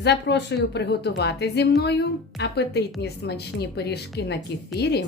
Запрошую приготувати зі мною апетитні смачні пиріжки на кефірі,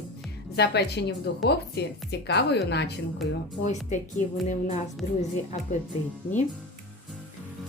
запечені в духовці з цікавою начинкою. Ось такі вони в нас, друзі, апетитні.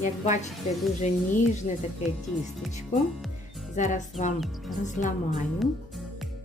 Як бачите, дуже ніжне таке тістечко. Зараз вам розламаю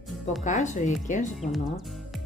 і покажу, яке ж воно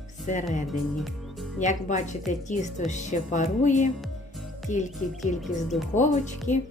всередині. Як бачите, тісто ще парує, тільки-тільки з духовочки.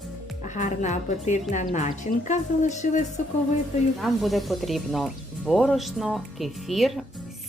Гарна апетитна начинка залишилась соковитою. Нам буде потрібно борошно, кефір,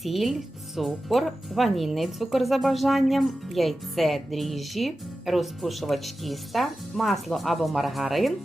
сіль, цукор, ванільний цукор за бажанням, яйце, дріжджі, розпушувач тіста, масло або маргарин.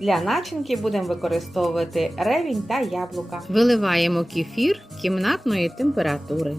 Для начинки будемо використовувати ревінь та яблука. Виливаємо кефір кімнатної температури.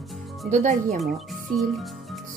Додаємо сіль,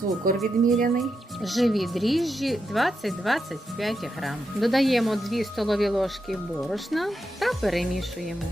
цукор відміряний, живі дріжджі 20-25 грам. Додаємо 2 столові ложки борошна та перемішуємо.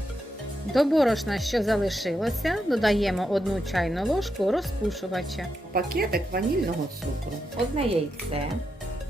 До борошна, що залишилося, додаємо 1 чайну ложку розпушувача, пакетик ванільного цукру, одне яйце,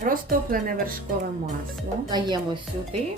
розтоплене вершкове масло. Даємо сюди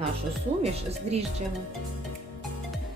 нашу суміш з дріжджами.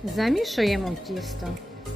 Замішуємо тісто.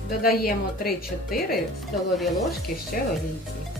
Додаємо 3-4 столові ложки ще олійки.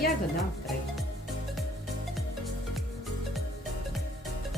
Я додам 3.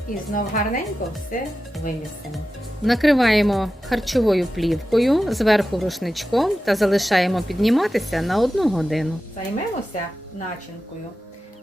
І знов гарненько все вимісимо. Накриваємо харчовою плівкою зверху рушничком та залишаємо підніматися на 1 годину. Займемося начинкою.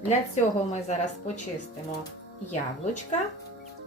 Для цього ми зараз почистимо яблучка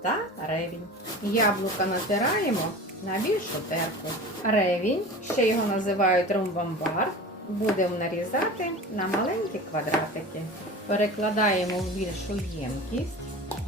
та ревінь. Яблука натираємо на більшу терку. Ревінь, ще його називають ромбамбар, будемо нарізати на маленькі квадратики. Перекладаємо в більшу ємкість.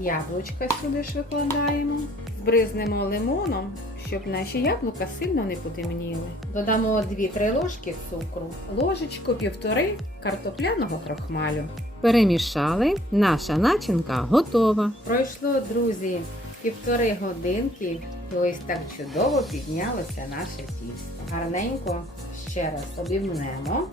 Яблучка сюди ж викладаємо. Збризнемо лимоном, щоб наші яблука сильно не потемніли. Додамо 2-3 ложки цукру, ложечку півтори картопляного крохмалю. Перемішали, наша начинка готова. Пройшло, друзі, півтори годинки, і ось так чудово піднялося наше тісто. Гарненько ще раз обівнемо.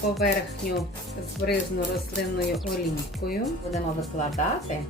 Поверхню збризну рослинною олійкою. Будемо викладати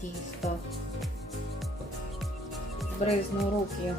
тісто. Збризну руки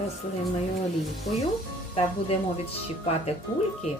рослинною олійкою та будемо відщіпати кульки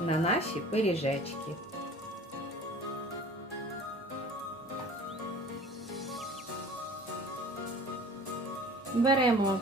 на наші пиріжечки. Беремо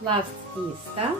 пласт тіста,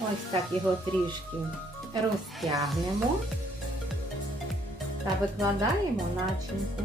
ось так його трішки розтягнемо та викладаємо начинку.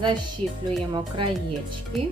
Защіплюємо краєчки.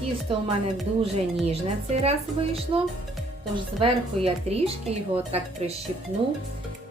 Тісто у мене дуже ніжне цей раз вийшло, тож зверху я трішки його так прищипну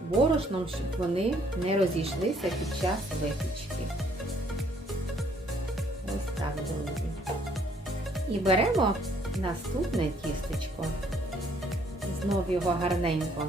борошном, щоб вони не розійшлися під час випічки. Ось так, друзі. І беремо наступне тістечко. Знов його гарненько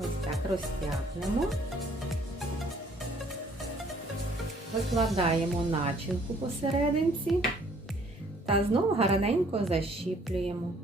ось так розтягнемо. Викладаємо начинку посерединці та знову гарненько защіплюємо.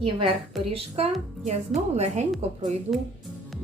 І верх пиріжка я знову легенько пройду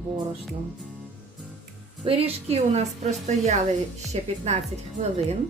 борошном. Пиріжки у нас простояли ще 15 хвилин.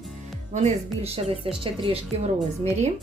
Вони збільшилися ще трішки в розмірі.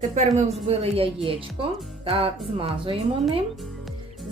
Тепер ми взбили яєчко та змазуємо ним.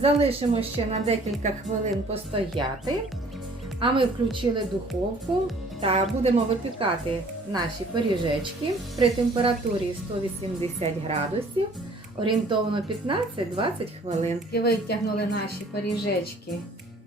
Залишимо ще на декілька хвилин постояти. А ми включили духовку та будемо випікати наші пиріжечки при температурі 180 градусів, орієнтовно 15-20 хвилин. І витягнули наші пиріжечки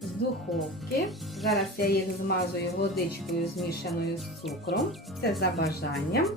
з духовки. Зараз я їх змазую водичкою змішаною з цукром. Це за бажанням.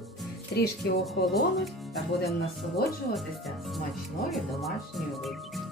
Трішки охолонуть та будемо насолоджуватися смачною домашньою випічкою.